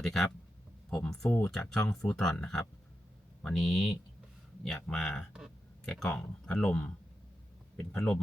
วัสดีครับ ผมฟู่จากช่องฟูตรอนนะครับ วันนี้อยากมาแกะกล่องพัดลม เป็นพัดลม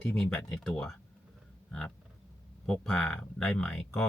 ที่มีแบตในตัวนะครับพกพาได้ไหมก็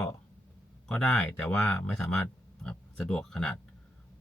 ก็ได้แต่ว่าไม่สามารถรสะดวกขนาด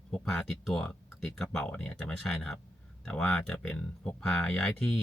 พกพาติดตัวติดกระเป๋าเนี่ยจะไม่ใช่นะครับ แต่ว่าจะเป็นพกพาย้ายที่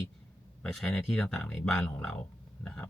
ไปใช้ในที่ต่างๆ ในบ้านของเรานะครับ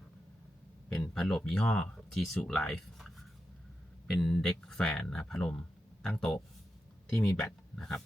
เป็นพัดลมยี่ห้อ Jisu Life เป็นเด็กแฟนนะพัดลมตั้งโต๊ะที่มีแบตนะครับ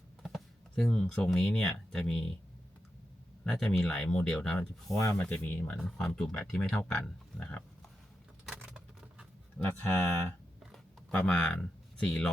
ซึ่งทรงนี้เนี่ยจะมีน่าจะมีหลายโมเดลนะเพราะว่ามันจะมีเหมือนความจุแบตที่ไม่เท่ากันนะครับ ราคาประมาณ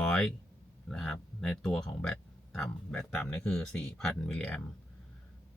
400 นะครับ ในตัวของแบตต่ำแบตต่ำนี่คือ 4,000 มิลลิแอม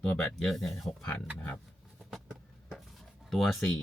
ตัวแบตเยอะเนี่ย 6,000 นะครับ ตัวสี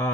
ก็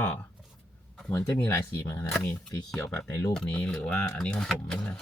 เหมือนจะมีหลายสีเหมือนกันนะมีสีเขียวแบบในรูปนี้หรือว่าอันนี้ของผมนี่นะ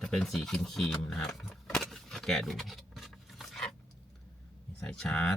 จะเป็นสีครีมครีมนะครับ แกะดูมีสายชาร์จ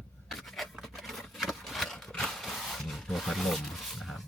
มีตัวพัดลมนะครับ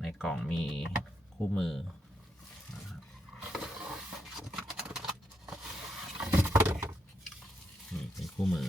ในกล่องมีคู่มือนะครับนี่เป็นคู่มือ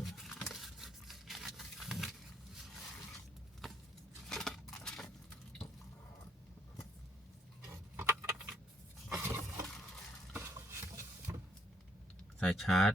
สายชาร์จ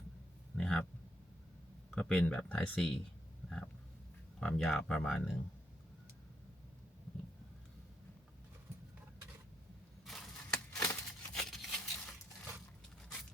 นะครับ ก็เป็นแบบ Type C นะครับ ความยาวประมาณหนึ่ง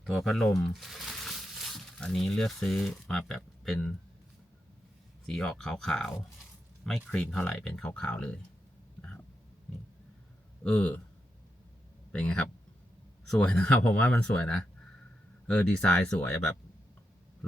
ตัวพัดลม อันนี้เลือกซื้อมาแบบเป็นสีออกขาวๆ ไม่ครีมเท่าไหร่เป็นขาวๆเลยนะครับเออ เป็นไงครับ สวยนะครับ ผมว่ามันสวยนะ เออดีไซน์สวยแบบ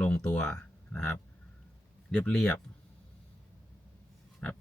ลงตัวนะครับ เรียบเรียบครับ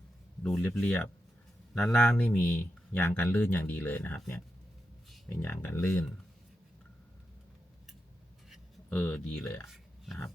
ดูเรียบเรียบๆด้านล่างนี่มียางกันลื่นอย่างดีเลยนะครับ เนี่ย เป็นยางกันลื่น เออดีเลยนะครับ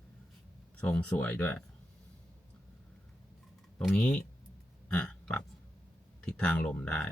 ทรงสวยด้วย ตรงนี้อะปรับทิศทางลมได้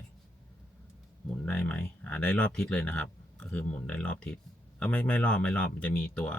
หมุนได้ไหมอ่าได้รอบทิศเลยนะครับ ก็คือหมุนได้รอบทิศ เออไม่ไม่รอบไม่รอบมันจะมีตัว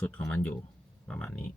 สุดของมันอยู่ประมาณนี้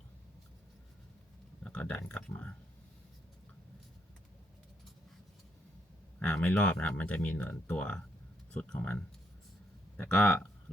แล้วก็ดันกลับมาอ่าไม่รอบนะครับ มันจะมีเหนือนตัวสุดของมัน แต่ก็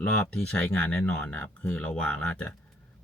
รอบที่ใช้งานแน่นอนนะครับ คือเราวางแล้วอาจะ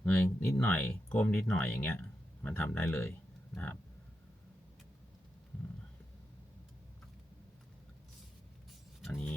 เงยนิดหน่อย ก้มนิดหน่อยอย่างเงี้ย มันทำได้เลยนะครับ อันนี้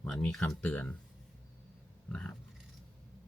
เหมือนมีคำเตือน นะครับ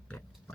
เก็บไป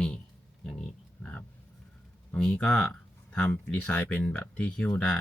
นี่อย่างนี้นะครับ ตรงนี้ก็ทำดีไซน์เป็นแบบที่หิ้วได้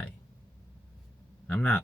น้ำหนัก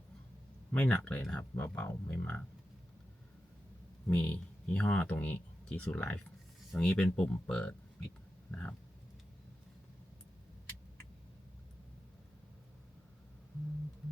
ไม่หนักเลยนะครับ เบาๆ ไม่มาก มียี่ห้อตรงนี้ g s u Life ตรงนี้เป็นปุ่มเปิดปิดนะครับ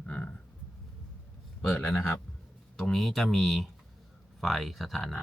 อ่า เปิดแล้วนะครับ ตรงนี้จะมีไฟสถานะ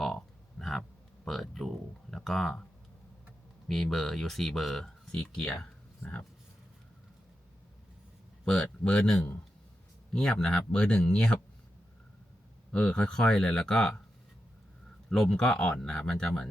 บอกนะครับ เปิดดูแล้วก็มีเบอร์อยู่สี่เบอร์สี่เกียร์นะครับ เปิดเบอร์หนึ่งเงียบนะครับ เบอร์หนึ่งเงียบ เออ ค่อยๆเลยแล้วก็ ลมก็อ่อนนะครับ มันจะเหมือน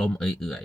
ลมเอื่อย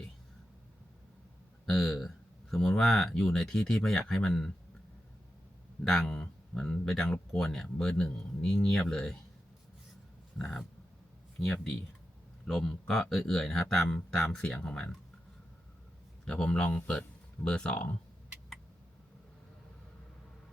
ๆเออ สมมุติว่าอยู่ในที่ที่ไม่อยากให้มัน ดังเหมือนไปดังรบกวนเนี่ย เบอร์หนึ่งนี่เงียบเลยนะครับ เงียบดี ลมก็เอื่อยๆนะครับตามตามเสียงของมัน เดี๋ยวผมลองเปิดเบอร์สอง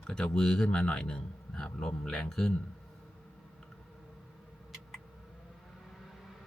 ก็จะวือขึ้นมาหน่อยหนึ่งนะครับ ลมแรงขึ้น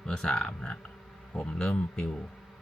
เบอร์สามนะผมเริ่มปิว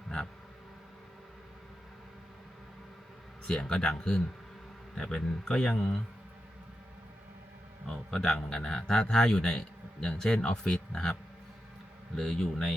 นะครับ เสียงก็ดังขึ้น แต่เป็นก็ยัง โอ้ก็ดังเหมือนกันนะฮะถ้าถ้าอยู่ในอย่างเช่นออฟฟิศนะครับ หรืออยู่ใน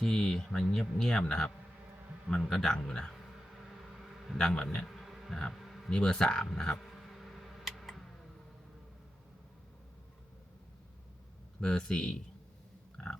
ที่มันเงียบๆนะครับ มันก็ดังอยู่นะ ดังแบบเนี้ยนะครับ นี่เบอร์สามนะครับ เบอร์สี่อ้าว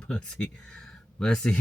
เบอร์สี่เบอร์สี่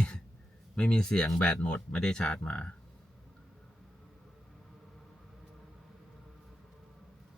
ไม่มีเสียงแบตหมดไม่ได้ชาร์จมา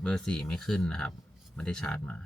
เบอร์สี่ไม่ขึ้นนะครับ ไม่ได้ชาร์จมา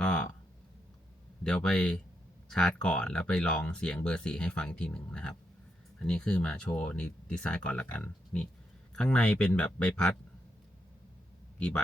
ก็เดี๋ยวไปชาร์จก่อนแล้วไปลองเสียงเบอร์สี่ให้ฟังอีกทีหนึ่งนะครับ อันนี้คือมาโชว์นี่ดีไซน์ก่อนละกัน นี่ ข้างในเป็นแบบใบพัด กี่ใบ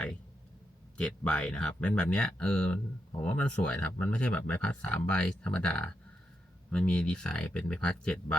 เจ็ดใบนะครับ เป็นแบบเนี้ยเออผมว่ามันสวยนะครับ มันไม่ใช่แบบใบพัดสามใบธรรมดา มันมีดีไซน์เป็นใบพัดเจ็ดใบ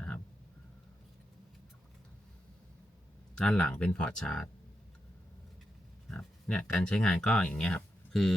นะครับ ด้านหลังเป็นพอร์ตชาร์จครับเนี่ยการใช้งานก็อย่างเงี้ยครับ คือ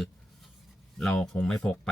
เราคงไม่พกไป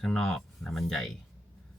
ข้างนอกนะมันใหญ่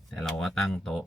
แต่เราก็ตั้งโต๊ะ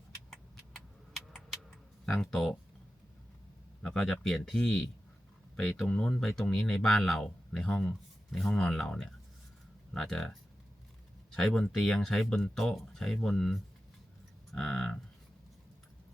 ตั้งโต๊ะ แล้วก็จะเปลี่ยนที่ไปตรงนู้นไปตรงนี้ในบ้านเราในห้องในห้องนอนเราเนี่ย เราจะใช้บนเตียงใช้บนโต๊ะ ใช้บนอ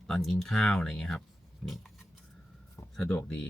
ตอนกินข้าวอะไรเงี้ยครับนี่ สะดวกดี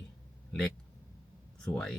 เล็ก สวย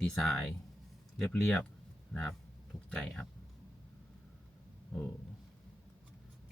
ดีไซน์ เรียบๆนะครับ ถูกใจครับ โอ้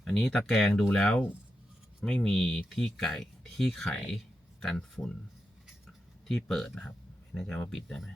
อันนี้ตะแกรงดูแล้วไม่มีที่ไก่ที่ไขกันฝุ่นที่เปิดนะครับไม่แน่ใจว่าปิดได้ไหม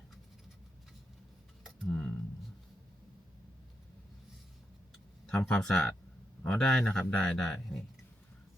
อืมทำความสะอาดอ๋อได้นะครับ ได้ได้นี่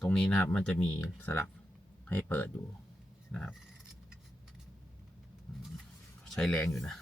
ตรงนี้นะครับ มันจะมีสลัก ให้เปิดอยู่นะครับ ใช้แรงอยู่นะ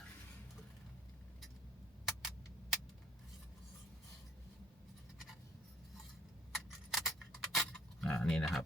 อ่านี่นะครับ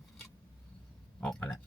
ออกมาแล้ว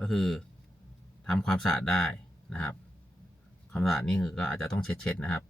ก็คือทำความสะอาดได้นะครับ ความสะอาดนี่คือก็อาจจะต้องเช็ดๆนะครับ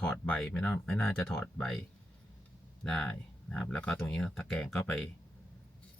ถอดใบไม่น่าไม่น่าจะถอดใบได้นะครับ แล้วก็ตรงนี้ตะแกรงก็ไป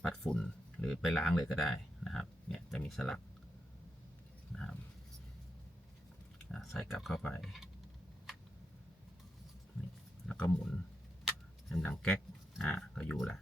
ปัดฝุ่นหรือไปล้างเลยก็ได้ นะครับ เนี่ยจะมีสลักนะครับใส่กลับเข้าไป แล้วก็หมุนเป็นดังแก๊ก อ่า ก็อยู่ละ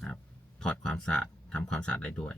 นะครับ ถอดความสะอาดทำความสะอาดได้ด้วย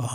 ก็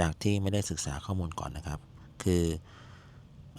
จากที่ไม่ได้ศึกษาข้อมูลก่อนนะครับ คือ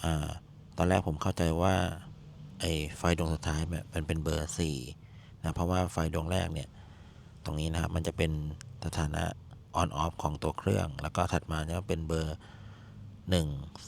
อตอนแรกผมเข้าใจว่าไอ้ไฟดวงสุดท้ายเนี่ยมันเป็นเบอร์สี่นะ เพราะว่าไฟดวงแรกเนี่ย ตรงนี้นะครับ มันจะเป็นสถานะ on off ของตัวเครื่อง แล้วก็ถัดมาเนี่ยเป็นเบอร์หนึ่ง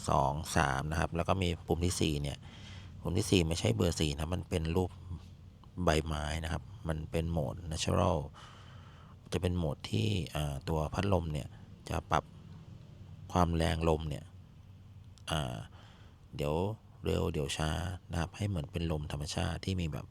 สองสามนะครับ แล้วก็มีปุ่มที่สี่เนี่ย ปุ่มที่สี่ไม่ใช่เบอร์สี่นะ มันเป็นรูปใบไม้นะครับ มันเป็นโหมด natural จะเป็นโหมดที่ตัวพัดลมเนี่ย จะปรับความแรงลมเนี่ยเดี๋ยวเร็วเดี๋ยวช้านะครับ ให้เหมือนเป็นลมธรรมชาติที่มีแบบ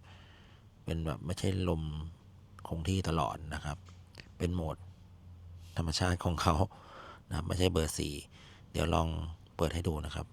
เป็นแบบไม่ใช่ลม คงที่ตลอดนะครับ เป็นโหมดธรรมชาติของเขานะครับไม่ใช่เบอร์สี่เดี๋ยวลองเปิดให้ดูนะครับ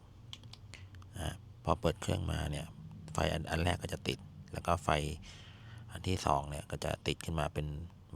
อาพอเปิดเครื่องมาเนี่ย ไฟอันอันแรกก็จะติด แล้วก็ไฟอันที่สองเนี่ยก็จะติดขึ้นมาเป็น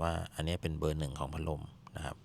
ว่าอันนี้เป็นเบอร์หนึ่งของพัดลมนะครับ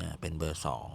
อ่าเป็นเบอร์สอง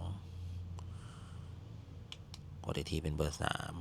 กดอีกทีเป็นเบอร์สาม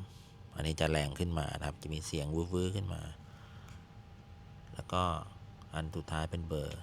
อันนี้จะแรงขึ้นมานะครับ จะมีเสียงวื้อๆขึ้นมา แล้วก็อันสุดท้ายเป็นเบอร์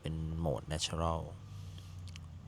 เป็นโหมด natural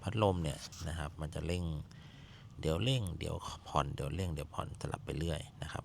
พัดลมเนี่ยนะครับมันจะเร่ง เดี๋ยวเร่ง เดี๋ยวผ่อน เดี๋ยวเร่ง เดี๋ยวผ่อนสลับไปเรื่อยนะครับ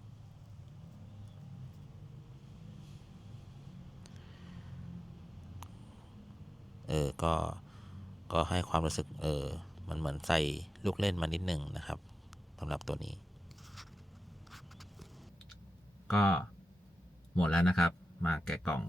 เออ ก็ ก็ให้ความรู้สึก เออ มันเหมือนใส่ลูกเล่นมานิดหนึ่งนะครับสำหรับตัวนี้ ก็หมดแล้วนะครับ มาแกะกล่อง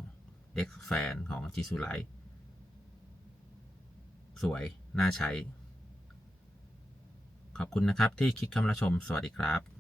เด็กแฟนของจีซูไลสวย น่าใช้ ขอบคุณนะครับที่คลิกเข้ามารับชม สวัสดีครับ